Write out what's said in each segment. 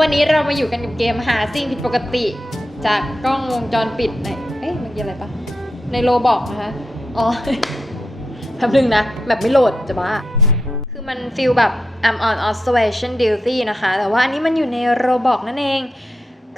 วันนี้เรามาอยู่กันกับเกมหาสิ่งผิดปกติ จากกล้องวงจรปิดในเอ๊ะเมื่อกี้อะไรปะในโลบอกนะคะ อ๋อแป๊บนึงนะแบบไม่โหลดจะบ้า คือมันฟีลแบบ I'm on observation duty นะคะ แต่ว่าอันนี้มันอยู่ในโรบอกนั่นเอง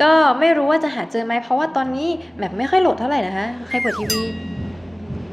ก็ไม่รู้ว่าจะหาเจอไหมเพราะว่าตอนนี้แบบไม่ค่อยโหลดเท่าไหร่นะคะ ใครเปิดทีวี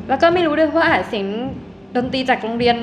แล้วก็ไม่รู้ด้วยว่าเสียงดนตรีจากโรงเรียน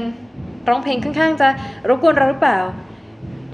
ร้องเพลงข้างๆจะรบกวนเราหรือเปล่า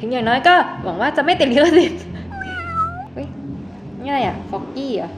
ถึงอย่างน้อยก็หวังว่าจะไม่ติดลิขสิทธิ์เฮ้ยนี่อะไรอะฟอกกี้อะ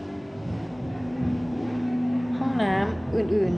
ห้องน้ำอื่น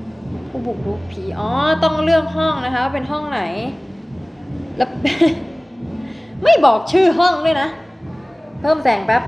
ๆ ผู้บุกรุกผี อ๋อ ต้องเลือกห้องนะคะว่าเป็นห้องไหน แล้วไม่บอกชื่อห้องด้วยนะ เพิ่มแสงแป๊บ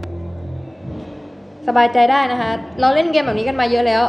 สบายใจได้นะคะ เราเล่นเกมแบบนี้กันมาเยอะแล้ว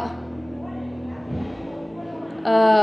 เออ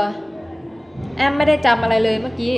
แอมไม่ได้จำอะไรเลยเมื่อกี้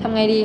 ทำไงดี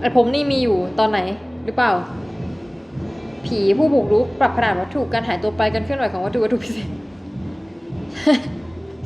ไอผมนี่มีอยู่ตอนไหนหรือเปล่า ผีผู้บุกรุกปรับขนาดวัตถุการหายตัวไปการเคลื่อนไหวของวัตถุวัตถุพิเศษ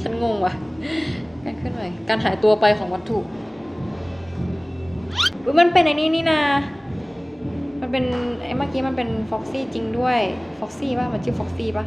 ฉันงงว่ะ การเคลื่อนไหวการหายตัวไปของวัตถุมันเป็นไอ้นี่นี่นามันเป็นไอ้เมื่อกี้มันเป็นฟ็อกซี่จริงด้วยฟ็อกซี่ป่ะมันชื่อฟ็อกซี่ป่ะ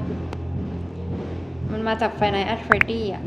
มันมาจากไฟไนท์แอดเฟรดดี้อะ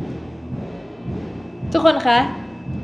ทุกคนคะ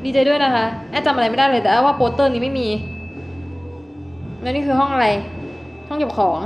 ดีใจด้วยนะคะแอดจำอะไรไม่ได้เลยแต่ว่าโปสเตอร์นี้ไม่มี แล้วนี่คือห้องอะไร ห้องเก็บของ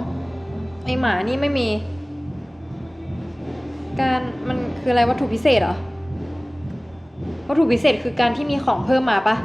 ไอหมานี่ไม่มี การมันคืออะไรวัตถุพิเศษเหรอ วัตถุพิเศษคือการที่มีของเพิ่มมาปะ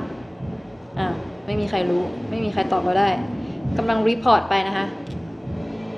อ่าไม่มีใครรู้ ไม่มีใครตอบเราได้กำลังรีพอร์ตไปนะคะ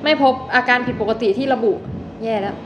ไม่พบอาการผิดปกติที่ระบุ แย่แล้ว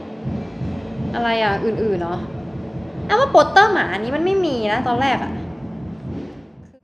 อะไรอะ อื่นๆเนาะแอ้ว่าโปสเตอร์หมานนี้มันไม่มีนะตอนแรกอะ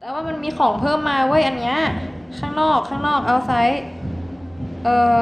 แต่ว่ามันมีของเพิ่มมาเว้ยอันเนี้ยข้างนอกข้างนอกเอาไซส์เออ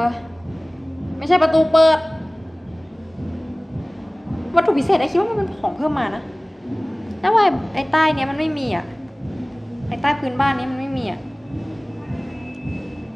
ไม่ใช่ประตูเปิด วัตถุพิเศษไอคิดว่ามันเป็นของเพิ่มมานะแต่ว่าไอ้ใต้เนี้ยมันไม่มีอะไอ้ใต้พื้นบ้านนี้มันไม่มีอะ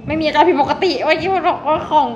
ไม่มีอาการผิดปกติไว้คิดว่าบอกว่าของ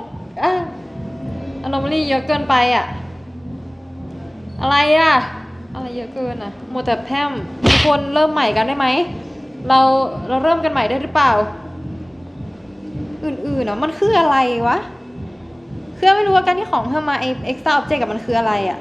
อะอนอมลี่เยอะเกินไปอะ อะไรอะ อะไรเยอะเกินอะมัวแต่แพมทุกคนเริ่มใหม่กันได้ไหม เราเราเริ่มกันใหม่ได้หรือเปล่า อื่นๆเนาะมันคืออะไรวะคือไม่รู้ว่าการที่ของเพิ่มมาไอ้ extra object กับมันคืออะไรอะ่ะ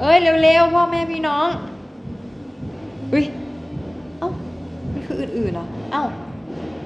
เอ้ยเร็วๆพ่อแม่พี่น้อง อุ้ยเอ้านี่คืออื่นๆเหรอเอ้า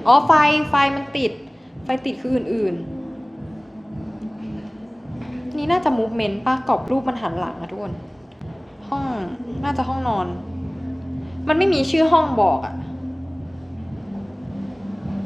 อ๋อไฟไฟมันติด ไฟติดคืออื่นๆ นี่น่าจะ movement ป้ากรอบรูปมันหันหลังอะทุกคน ห้องน่าจะห้องนอน มันไม่มีชื่อห้องบอกอะ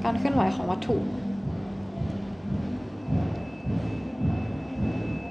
การเคลื่อนไหวของวัตถุ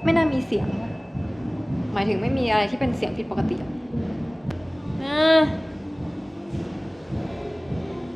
ไม่น่ามีเสียง หมายถึงไม่มีอะไรที่เป็นเสียงผิดปกติอะ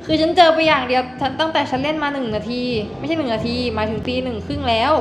คือฉันเจอไปอย่างเดียวฉันตั้งแต่ฉันเล่นมาหนึ่งนาที ไม่ใช่หนึ่งนาทีหมายถึงตีหนึ่งครึ่งแล้ว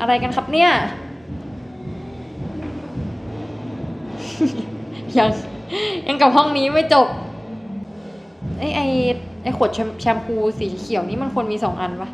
อะไรกันครับเนี่ย ยัง ยังกับห้องนี้ไม่จบไอไอไอขวดแชมพูสีเขียวนี่มันควรมีสองอันปะ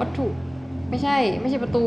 วัตถุไม่ใช่ ไม่ใช่ประตู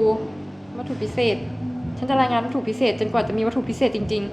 วัตถุพิเศษ ฉันจะรายงานวัตถุพิเศษจนกว่าจะมีวัตถุพิเศษจริงๆ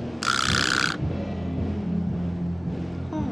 ห้อง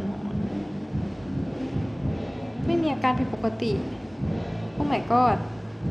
ไม่มีอาการผิดปกติ โอ้ my god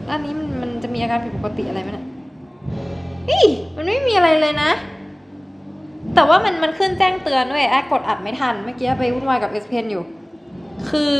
แล้วอันนี้มันมันจะมีอาการผิดปกติอะไรไหมเนี่ยนี่มันไม่มีอะไรเลยนะ แต่ว่ามันมันขึ้นแจ้งเตือนด้วยแอดกดอัดไม่ทัน เมื่อกี้ไปวุ่นวายกับ S Pen อยู่ คือ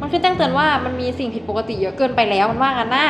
มันขึ้นแจ้งเตือนว่ามันมีสิ่งผิดปกติเยอะเกินไปแล้วมันว่างั้นน่ะ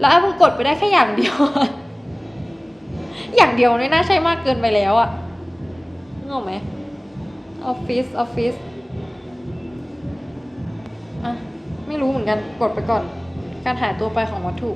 แล้วแอดเพิ่งกดไปได้แค่อย่างเดียว อย่างเดียวนี่น่าใช่มากเกินไปแล้วอะงงไหมออฟฟิศออฟฟิศอะ ไม่รู้เหมือนกันกดไปก่อน การหายตัวไปของวัตถุ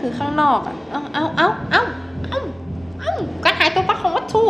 คือข้างนอกอะ เอ้าเอ้าเอ้าเอ้าเอ้าเอ้าการหายตัวไปของวัตถุ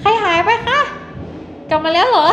ใครหายไปคะ กลับมาแล้วเหรอ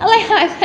อะไรหายไป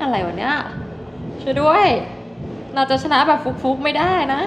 อะไรวะเนี่ย ช่วยด้วย เราจะชนะแบบฟุกๆไม่ได้นะ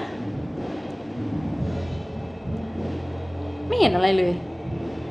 ไม่เห็นอะไรเลย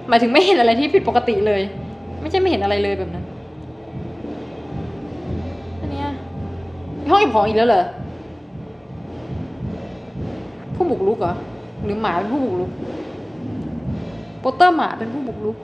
หมายถึงไม่เห็นอะไรที่ผิดปกติเลย ไม่ใช่ไม่เห็นอะไรเลยแบบนั้นอันเนี้ยองเก็บของอีกแล้วเหรอผู้บุกรุกเหรอหรือหมาเป็นผู้บุกรุกโปสเตอร์หมาเป็นผู้บุกรุก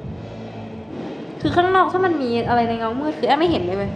คือข้างนอกถ้ามันมีอะไรในเงามืดคือแอบไม่เห็นเลยเว้ย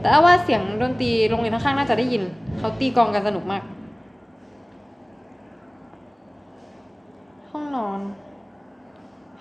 แต่ว่าเสียงดนตรีโรงเรียนข้างๆน่าจะได้ยิน เขาตีกลองกันสนุกมาก ห้องนอน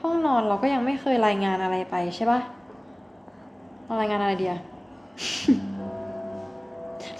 ห้องนอนเราก็ยังไม่เคยรายงานอะไรไปใช่ปะเรารายงานอะไรเดีย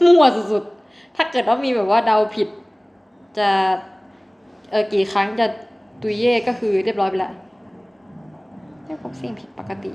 มั่วสุดๆ ถ้าเกิดว่ามีแบบว่าเดาผิด จะเออกี่ครั้งจะตุยเย่ก็คือเรียบร้อยไปแล้วไม่พบสิ่งผิดปกติ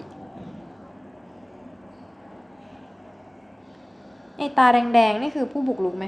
ไอตาแดงๆ นี่คือผู้บุกรุกไหม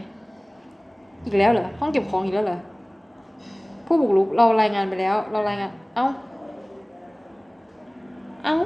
อีกแล้วเหรอ ห้องเก็บของอีกแล้วเหรอ ผู้บุกรุกเรารายงานไปแล้ว เรารายงาน เอ้า เอ้า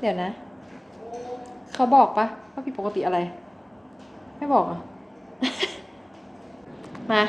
เดี๋ยวนะ เขาบอกปะว่าผิดปกติอะไร ไม่บอกอะ มา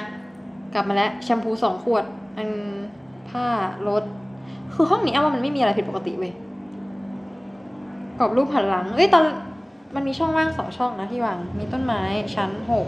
กลับมาแล้วแชมพูสองขวด อันผ้ารถคือห้องนี้เอาว่ามันไม่มีอะไรผิดปกติเว้ยกรอบรูปหันหลัง เอ้ยตอนมันมีช่องว่างสองช่องนะที่วาง มีต้นไม้ชั้นหก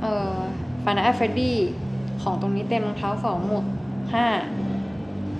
เอ่อฟานาแอฟเฟรดดี้ของตรงนี้เต็มรองเท้าสองหมวกห้า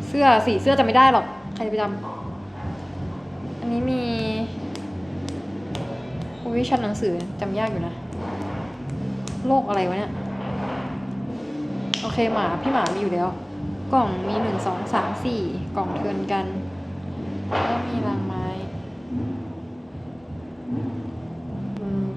เสื้อสีเสื้อจะไม่ได้หรอก ใครจะไปจำ อันนี้มีวิชันหนังสือจำยากอยู่นะ โลกอะไรวะเนี่ย โอเคหมาพี่หมามีอยู่แล้ว กล่องมีหนึ่งสองสามสี่กล่องเทินกันแล้วมีรางไม้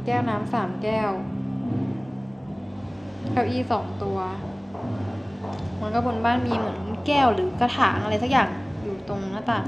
แก้วน้ำสามแก้ว เก้าอี้สองตัว มันก็บนบ้านมีเหมือนแก้วหรือกระถางอะไรสักอย่างอยู่ตรงหน้าต่าง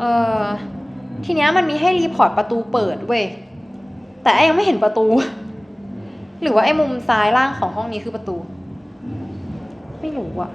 เออทีเนี้ยมันมีให้รีพอร์ตประตูเปิดเว้ย แต่ไอ้ยังไม่เห็นประตู หรือว่าไอ้มุมซ้ายล่างของห้องนี้คือประตู ไม่รู้อะ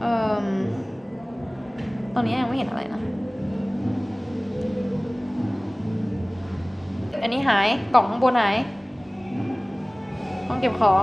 เอ่มตอนนี้ยังไม่เห็นอะไรนะ อันนี้หาย กล่องข้างบนหาย ห้องเก็บของ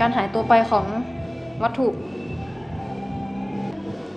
การหายตัวไปของวัตถุ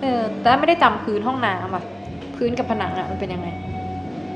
เออแต่ไม่ได้จำพื้นห้องน้ำอะพื้นกับผนังอะมันเป็นยังไง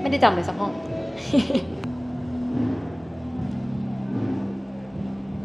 ไม่ได้จำเลยสักห้อง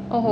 โอ้โห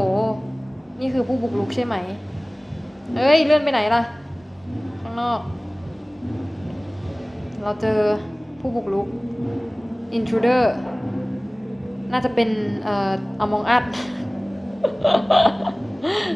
นี่คือผู้บุกรุกใช่ไหมเอ้ย เลื่อนไปไหนล่ะ ข้างนอก เราเจอผู้บุกรุก intruder น่าจะเป็นเอ่อ Among Us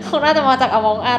เขาน่าจะมาจาก Among Us เอ่อ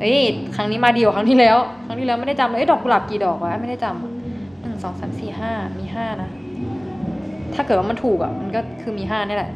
เอ้ยครั้งนี้มาเดียวครั้งที่แล้ว ครั้งที่แล้วไม่ได้จำเลยดอกกุหลาบกี่ดอกวะไม่ได้จำหนึ่งสองสามสี่ห้ามีห้านะ ถ้าเกิดว่ามันถูกอะ มันก็คือมีห้านี่แหละ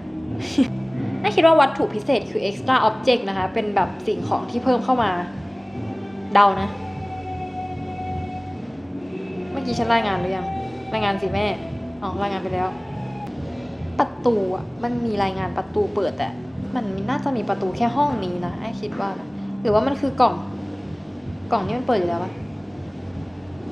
น่าคิดว่าวัตถุพิเศษคือ extra object นะคะ เป็นแบบสิ่งของที่เพิ่มเข้ามา เดานะ เมื่อกี้ฉันรายงานหรือยัง รายงานสิแม่ อ๋อ รายงานไปแล้ว ประตูอะมันมีรายงานประตูเปิดแต่มันน่าจะมีประตูแค่ห้องนี้นะไอคิดว่านะหรือว่ามันคือกล่อง กล่องนี้มันเปิดอยู่แล้วปะ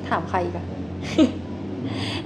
ถามใครกัน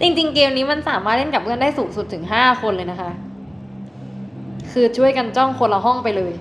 จริงๆ เกมนี้มันสามารถเล่นกับเพื่อนได้สูงสุดถึงห้าคนเลยนะคะ คือช่วยกันจ้องคนละห้องไปเลย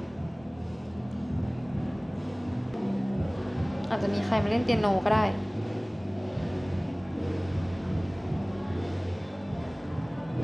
อาจจะมีใครมาเล่นเปียโนก็ได้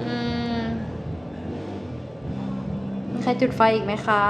อืม ใครจุดไฟอีกไหมคะ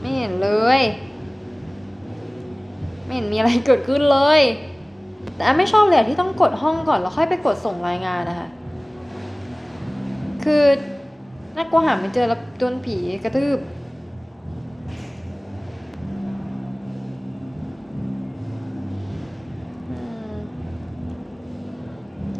ไม่เห็นเลย ไม่เห็นมีอะไรเกิดขึ้นเลย แต่ไม่ชอบเลยที่ต้องกดห้องก่อนแล้วค่อยไปกดส่งรายงานนะคะ คือน่ากลัวหาไม่เจอแล้วโดนผีกระทืบอืม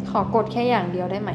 ขอกดแค่อย่างเดียวได้ไหม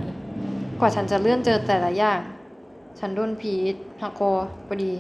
กว่าฉันจะเลื่อนเจอแต่ละอย่าง ฉันโดนผีหักคอพอดี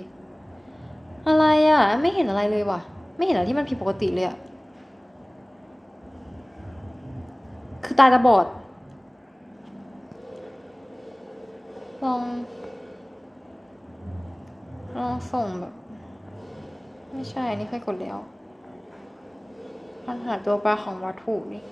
อะไรอะ ไม่เห็นอะไรเลยว่ะ ไม่เห็นอะไรที่มันผิดปกติเลยอะ คือตาจะบอด ลอง ลองส่งแบบ ไม่ใช่ นี่เคยกดแล้วปัญหาตัวปลาของวัตถุนี่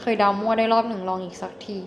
เคยดาวมั่วได้รอบหนึ่งลองอีกสักที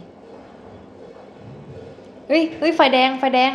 เฮ้ยเฮ้ยไฟแดง ไฟแดง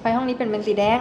ไฟห้องนี้เป็นเป็นสีแดง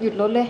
หยุดรถเลย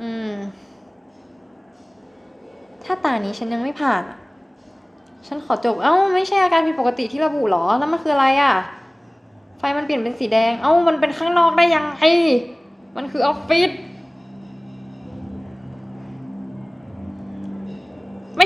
อืม ถ้าตานี้ฉันยังไม่ผ่าน ฉันขอจบ เอ้า ไม่ใช่อาการผิดปกติที่ระบุหรอ แล้วมันคืออะไรอะ ไฟมันเปลี่ยนเป็นสีแดง เอ้า มันเป็นข้างนอกได้ยังไง มันคือออฟฟิศ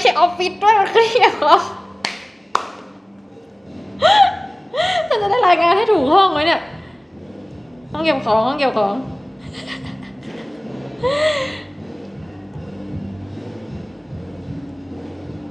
ไม่ใช่ออฟฟิศด้วยมันคือเรียกเหรอฉันจะได้รายงานให้ถูกห้องไหมเนี่ยห้องเก็บของห้องเก็บของ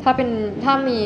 ถ้าเป็นถ้ามี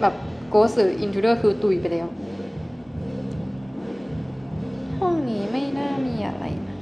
แบบโกสืออินทูเดอร์คือตุยไปแล้ว ห้องนี้ไม่น่ามีอะไรนะ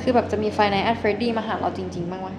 คือแบบจะมีไฟในแอดเฟรดดี้มาหาเราจริง ๆ บ้างวะ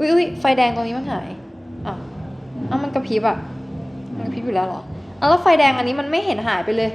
อุ้ยอุ้ยไฟแดงตรงนี้มันหายอ้าวอ้าวมันกระพริบอะมันกระพริบอยู่แล้วเหรออ้าวแล้วไฟแดงอันนี้มันไม่เห็นหายไปเลย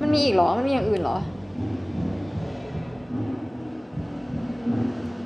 มันมีอีกเหรอ มันมีอย่างอื่นเหรอ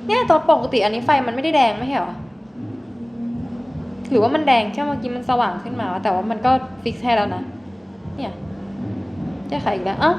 เนี่ยตอนปกติอันนี้ไฟมันไม่ได้แดงไม่ใช่เหรอหรือว่ามันแดงแค่เมื่อกี้มันสว่างขึ้นมา แต่ว่ามันก็ฟิกซ์ให้แล้วนะ เนี่ยแก้ไขอีกแล้วอ้า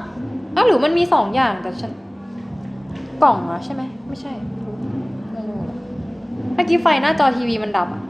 เอ้าวหรือมันมีสองอย่างแต่ฉันกล่องเหรอใช่ไหมไม่ใช่ เมื่อกี้ไฟหน้าจอทีวีมันดับอะ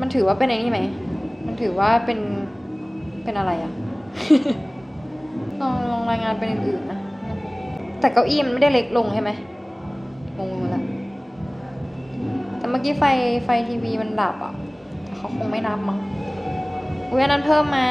มันถือว่าเป็นไอ้นี่ไหม มันถือว่าเป็น เป็นอะไรอะ ลองลองรายงานเป็นอื่นๆนะ แต่เก้าอี้มันไม่ได้เล็กลงใช่ไหมงงไปละแต่เมื่อกี้ไฟไฟทีวีมันดับอะ แต่เขาคงไม่นับมั้งอุ้ยอันนั้นเพิ่มมา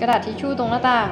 กระดาษทิชชู่ตรงหน้าต่าง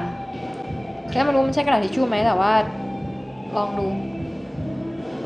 คือไม่รู้มันใช่กระดาษทิชชู่ไหมแต่ว่า ลองดู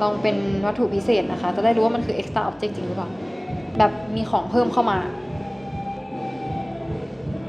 ลองเป็นวัตถุพิเศษนะคะ จะได้รู้ว่ามันคือ extra object จริงหรือเปล่า แบบมีของเพิ่มเข้ามา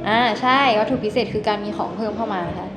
อ่าใช่วัตถุพิเศษคือการมีของเพิ่มเข้ามานะคะ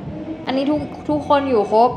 อันนี้ทุกทุกคนอยู่ครบ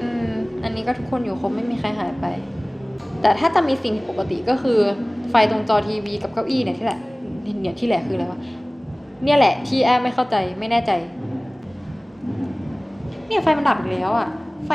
อืม อันนี้ก็ทุกคนอยู่ครบไม่มีใครหายไป แต่ถ้าจะมีสิ่งผิดปกติก็คือไฟตรงจอทีวีกับเก้าอี้เนี่ยที่แหละเนี่ยที่แหละคืออะไรวะ เนี่ยแหละที่แอบไม่เข้าใจไม่แน่ใจ เนี่ยไฟมันดับอีกแล้วอะ ไฟ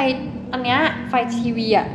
อันเนี้ยไฟทีวีอะ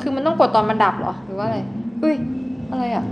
คือมันต้องกดตอนมันดับเหรอ หรือว่าอะไรเฮ้ย อะไรอะ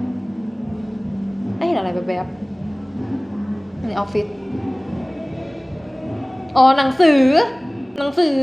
ไม่เห็นอะไรแบบๆในออฟฟิศ อ๋อหนังสือ หนังสือ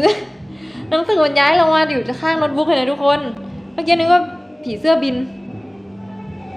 หนังสือมันย้ายลงมาอยู่ข้างโน้ตบุ๊กเลยนะทุกคน เมื่อกี้นึกว่าผีเสื้อบิน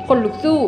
คนลุกสู้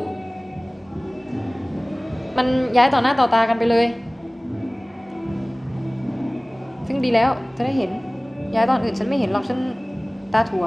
มันย้ายต่อหน้าต่อตากันไปเลย ซึ่งดีแล้วจะได้เห็น ย้ายตอนอื่นฉันไม่เห็นหรอกฉันตาทัว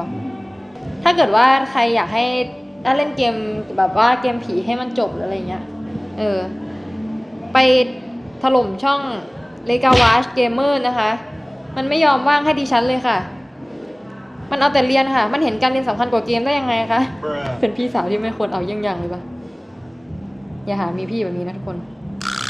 ถ้าเกิดว่าใครอยากให้ได้เล่นเกมแบบว่าเกมผีให้มันจบหรืออะไรเงี้ย เออ ไปถล่มช่องเลกาวาชเกมเมอร์นะคะ มันไม่ยอมว่างให้ดิฉันเลยค่ะ มันเอาแต่เรียนค่ะ มันเห็นการเรียนสำคัญกว่าเกมได้ยังไงคะ Bruh. เป็นพี่สาวที่ไม่ควรเอาเยี่ยงอย่างเลยปะอย่าหามีพี่แบบนี้นะทุกคน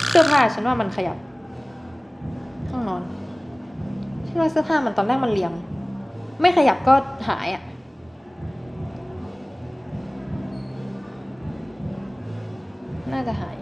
เสื้อผ้าฉันว่ามันขยับ ห้องนอน ฉันว่าเสื้อผ้ามันตอนแรกมันเรียงไม่ขยับก็หายอะ น่าจะหาย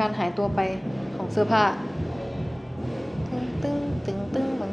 การหายตัวไปของเสื้อผ้า ตึงตึงตึงตึ้งเหมือน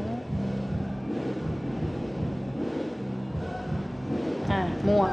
อะมั่ว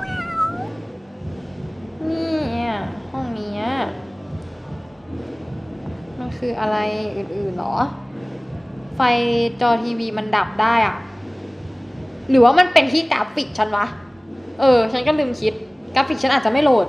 คืออะไรอื่นๆหรอ ไฟจอทีวีมันดับได้อะหรือว่ามันเป็นที่กราฟิกฉันวะ เออ ฉันก็ลืมคิด กราฟิกฉันอาจจะไม่โหลด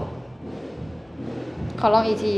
ขอลองอีกที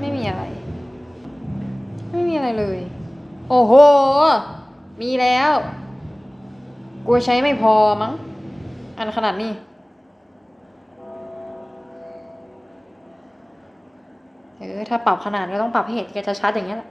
ไม่มีอะไร ไม่มีอะไรเลย โอ้โห มีแล้ว กลัวใช้ไม่พอมั้ง อันขนาดนี้ เออ ถ้าปรับขนาดก็ต้องปรับให้เห็นแกจะชัดอย่างเงี้ยแหละ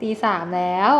ตีสามแล้ว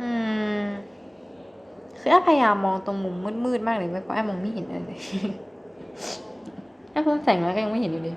อืม คือแอพยายามมองตรงมุมมืดๆมากเลยไม่เพราะแอบมองไม่เห็นอะไรเลยแอบพิ่มแสงแล้วก็ยังไม่เห็นอยู่ดี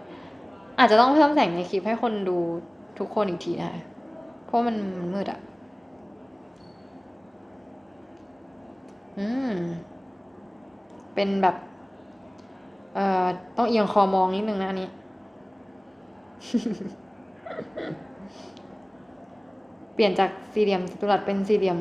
อาจจะต้องเพิ่มแสงในคลิปให้คนดูทุกคนอีกทีนะคะเพราะมันมันมืดอะอืม เป็นแบบ เอ่อ ต้องเอียงคอมองนิดนึงนะอันนี้ เปลี่ยนจากสี่เหลี่ยมจัตุรัสเป็นสี่เหลี่ยม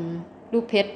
รูปเพชร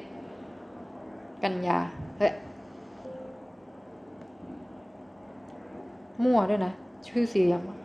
กันยา เฮ้ย มั่วด้วยนะ ชื่อสี่เหลี่ยมอะ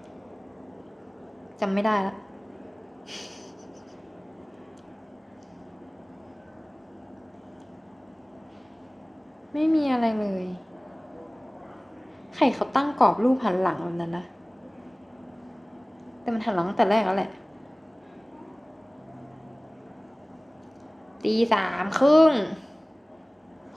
จำไม่ได้ละไม่มีอะไรเลยใครเขาตั้งกรอบรูปหันหลังแบบนั้นนะ แต่มันหันหลังตั้งแต่แรกแล้วแหละ ตีสามครึ่ง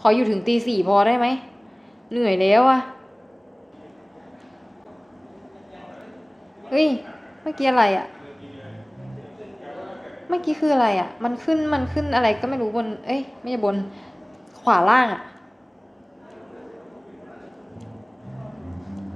ขออยู่ถึงตีสี่พอได้ไหม เหนื่อยแล้วอะเฮ้ย เมื่อกี้อะไรอะเมื่อกี้คืออะไรอะมันขึ้นมันขึ้นอะไรก็ไม่รู้บน เอ้ยไม่ใช่บน ขวาล่างอะ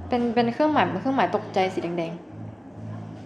เป็นเป็นเครื่องหมายเป็นเครื่องหมายตกใจสีแดง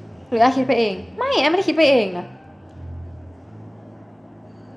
ๆ หรืออาคิดไปเอง ไม่อาไม่ได้คิดไปเองนะ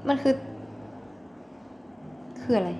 มันคือ คืออะไร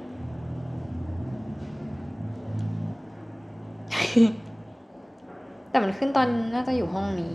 แต่มันขึ้นตอนน่าจะอยู่ห้องนี้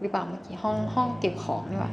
หรือเปล่าเมื่อกี้ห้องห้องเก็บของนี่หว่า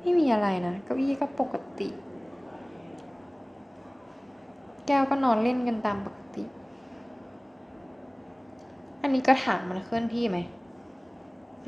ไม่มีอะไรนะเก้าอี้ก็ปกติ แก้วก็นอนเล่นกันตามปกติ อันนี้กระถางมันเคลื่อนที่ไหม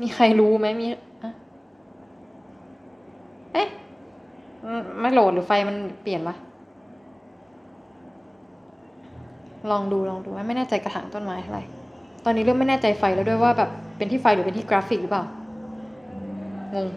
มีใครรู้ไหมมีอะเอ๊ะอืม ไม่โหลดหรือไฟมันเปลี่ยนปะลองดูลองดูไม่แน่ใจกระถางต้นไม้เท่าไหร่ตอนนี้เริ่มไม่แน่ใจไฟแล้วด้วยว่าแบบเป็นที่ไฟหรือเป็นที่กราฟิกหรือเปล่างง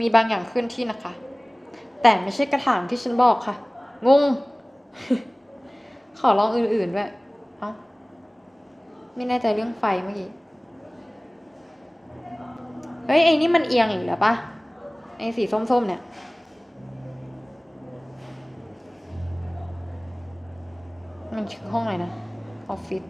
มีบางอย่างขึ้นที่นะคะ แต่ไม่ใช่กระถางที่ฉันบอกค่ะ งง ขอลองอื่นๆด้วย เอ้า ไม่แน่ใจเรื่องไฟเมื่อกี้ เฮ้ยไอ้นี่มันเอียงอีกแล้วปะ ไอ้สีส้มๆเนี่ย มันชื่อห้องอะไรนะ ออฟฟิศ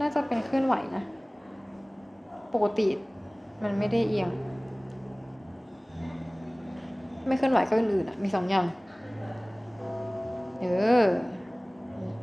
น่าจะเป็นเคลื่อนไหวนะ ปกติมันไม่ได้เอียง ไม่เคลื่อนไหวก็อื่นๆอะ มีสองอย่าง เออ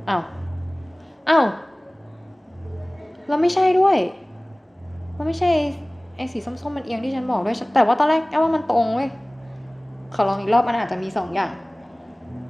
อ้าวอ้าวเราไม่ใช่ด้วย เราไม่ใช่ ไอ้สีส้มๆมันเอียงที่ฉันบอกด้วยแต่ว่าตอนแรกแอ้ว่ามันตรงเว้ยขอลองอีกรอบมันอาจจะมีสองอย่าง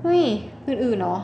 เฮ้ยอื่นๆเนาะ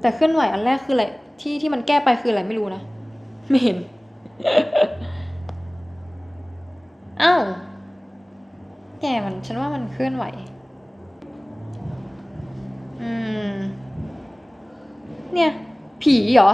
แต่เคลื่อนไหวอันแรกคืออะไรที่ที่มันแก้ไปคืออะไรไม่รู้นะ ไม่เห็นอ้าวแกมันฉันว่ามันเคลื่อนไหว อืม เนี่ย ผีเหรอ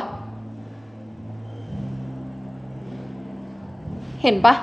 เห็นปะ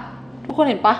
ทุกคนเห็นปะ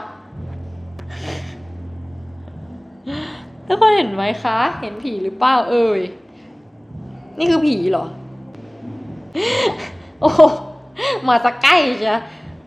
ทุกคนเห็นไหมคะ เห็นผีหรือเปล่าเอ่ย นี่คือผีเหรอ โอ้หมาจะใกล้จ้ะ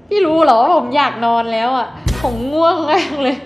พี่รู้เหรอว่าผมอยากนอนแล้วอะ ผมง่วงมากเลย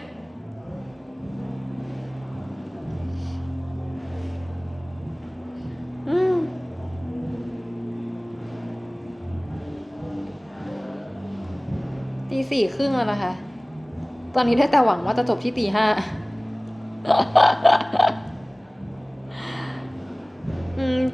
สี่ครึ่งแล้วนะคะ ตอนนี้ได้แต่หวังว่าจะจบที่ตีห้า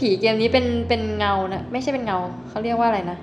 ผีเกมนี้เป็นเป็นเงานะ ไม่ใช่เป็นเงา เขาเรียกว่าอะไรนะ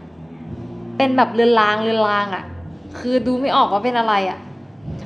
เป็นแบบเรือนรางเรือนรางอะ่ะ คือดูไม่ออกว่าเป็นอะไรอะ่ะ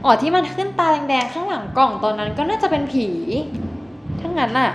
อ๋อที่มันขึ้นตาแดงๆข้างหลังกล่องตอนนั้นก็น่าจะเป็นผี ทั้งนั้นน่ะ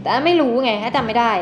แต่ไม่รู้ไงถ้จำไม่ได้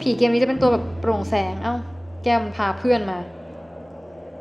ผีเกมนี้จะเป็นตัวแบบโปร่งแสง เอ้า แกมันพาเพื่อนมา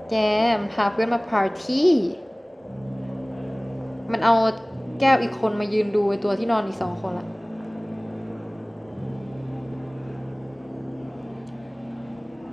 แกมันพาเพื่อนมาปาร์ตี้ มันเอาแก้วอีกคนมายืนดูไอตัวที่นอนอีกสองคนละ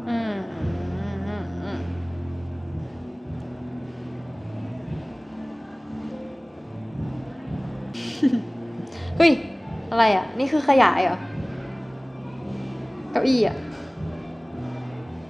อืมอืมอืมอืมเฮ้ย อะไรอะ นี่คือขยายเหรอ เก้าอี้อะ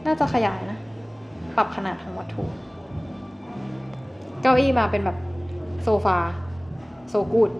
น่าจะขยายนะ ปรับขนาดของวัตถุ เก้าอี้มาเป็นแบบโซฟา โซกูด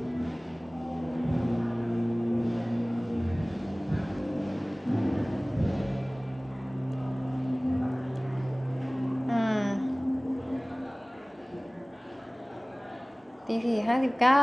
ตีสี่ห้าสิบเก้า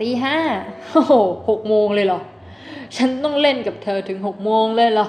ตีห้าโอ้โหหกโมงเลยเหรอ ฉันต้องเล่นกับเธอถึงหกโมงเลยเหรอ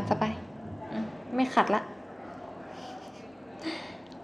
ามสบายอืมไม่ขัดละ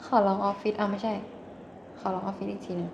ขอลองออฟฟิศเอาไม่ใช่ ขอลองออฟฟิศอีกทีหนึ่ง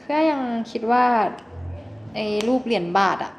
คือยังคิดว่าไอ้รูปเหรียญบาทอะ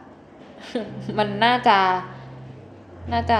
มันน่าจะ น่าจะ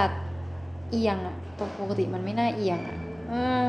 เอียงอะปกติมันไม่น่าเอียงอะอืม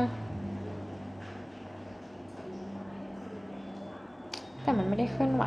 แต่มันไม่ได้เคลื่อนไหว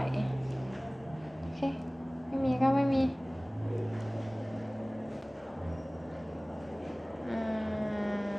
โอเค ไม่มีก็ไม่มี อืม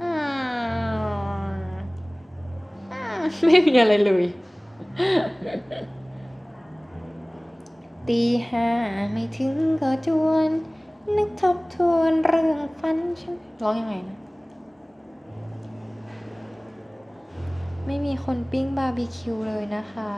อืมอืม ไม่มีอะไรเลย ตีห้าไม่ถึงก็จวน นึกทบทวนเรื่องฝันฉันร้องยังไงนะ ไม่มีคนปิ้งบาร์บีคิวเลยนะคะ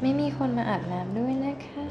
ไม่มีคนมาอาบน้ำด้วยนะคะ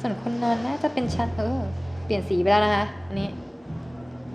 ส่วนคนนอนน่าจะเป็นชั้นเออ เปลี่ยนสีไปแล้วนะคะ อันนี้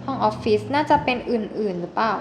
ห้องออฟฟิศน่าจะเป็นอื่น ๆ หรือเปล่า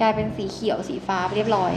กลายเป็นสีเขียวสีฟ้าเรียบร้อย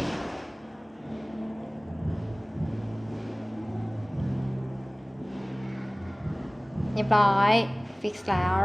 เรียบร้อย ฟิกซ์แล้ว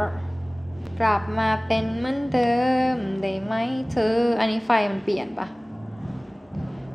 กลับมาเป็นเหมือนเดิมได้ไหมเธอ อันนี้ไฟมันเปลี่ยนปะ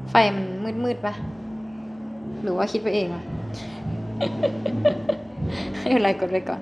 ไฟมันมืดมืดปะหรือว่าคิดไปเองวะไม่เป็นไรกดไปก่อน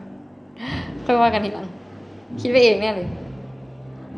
ค่อยว่ากันทีหลัง คิดไปเองแน่เลย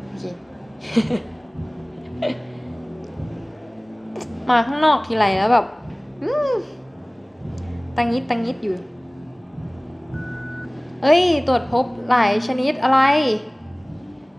โอเค มาข้างนอกทีไรแล้วแบบตังงิดตังงิดอยู่ เอ้ย ตรวจพบหลายชนิดอะไร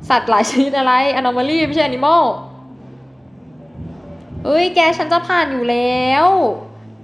สัตว์หลายชนิดอะไร anomaly ไม่ใช่ animal เอ้ย แกฉันจะผ่านอยู่แล้ว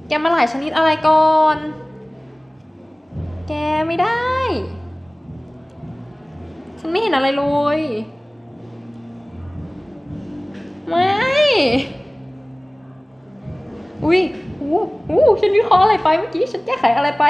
แกมาหลายชนิดอะไรก่อน แกไม่ได้ ฉันไม่เห็นอะไรเลย ไม่ อุ้ยอู้อู้ฉันวิเคราะห์อะไรไปเมื่อกี้ ฉันแก้ไขอะไรไป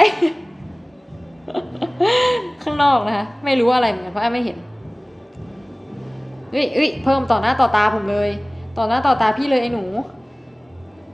ข้างนอกนะคะ ไม่รู้อะไรเหมือนกันเพราะแอมไม่เห็นเฮ้ยเฮ้ยเพิ่มต่อหน้าต่อตาผมเลย ต่อหน้าต่อตาพี่เลยไอ้หนู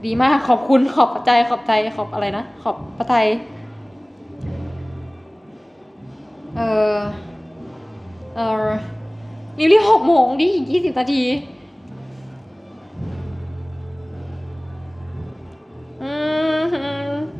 ดีมากขอบคุณขอบใจขอบใจขอบอะไรนะขอบพระไทยเออเออรีบรีบหกโมงดิอีกยี่สิบนาที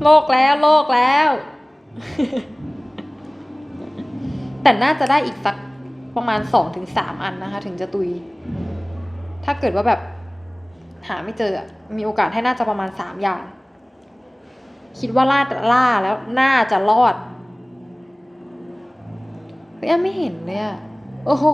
โลกแล้วโลกแล้ว แต่น่าจะได้อีกสักประมาณสองถึงสามอันนะคะ ถึงจะตุย ถ้าเกิดว่าแบบ หาไม่เจอ มีโอกาสให้น่าจะประมาณสามอย่าง คิดว่าล่าล่าแล้วน่าจะรอดเฮ้ยไม่เห็นเลยอะโอ้โห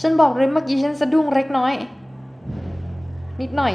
ฉันบอกเลยเมื่อกี้ฉันสะดุ้งเล็กน้อย นิดหน่อย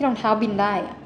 ที่รองเท้าบินได้อะ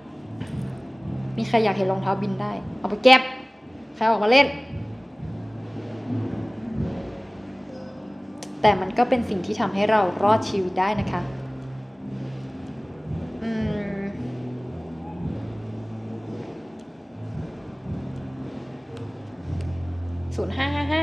มีใครอยากเห็นรองเท้าบินได้ เอาไปเก็บ ใครออกมาเล่น แต่มันก็เป็นสิ่งที่ทำให้เรารอดชีวิตได้นะคะ อืม ศูนย์ห้าห้าห้า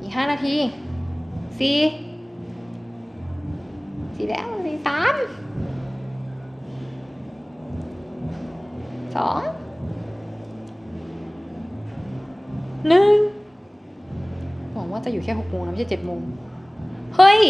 อีกห้านาทีสี่แล้วสี่สาม สอง หนึ่งหวังว่าจะอยู่แค่หก โมงนะไม่ใช่เจ็ดโมงเฮ้ย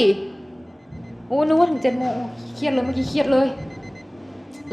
โอ้นึกว่าถึงเจ็ดโมงเครียดเลยเมื่อกี้เครียดเลย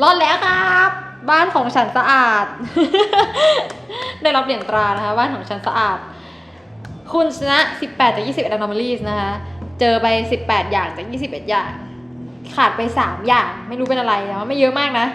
รอดแล้วครับ บ้านของฉันสะอาด ได้รับเหรียญตรานะคะ บ้านของฉันสะอาด คุณชนะ 18 จาก 21 anomalies นะคะ เจอไป 18 อย่างจาก 21 อย่าง ขาดไป 3 อย่าง ไม่รู้เป็นอะไรแต่ว่าไม่เยอะมากนะ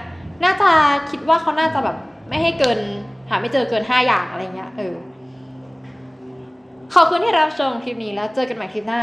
น่าจะคิดว่าเขาน่าจะแบบ ไม่ให้เกิน หาไม่เจอเกิน 5 อย่างอะไรเงี้ย เออ ขอบคุณที่รับชมคลิปนี้แล้วเจอกันใหม่คลิปหน้า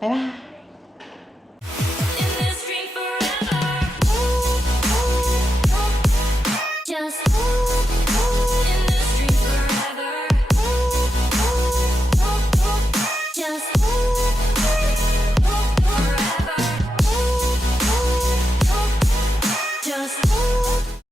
บ๊ายบาย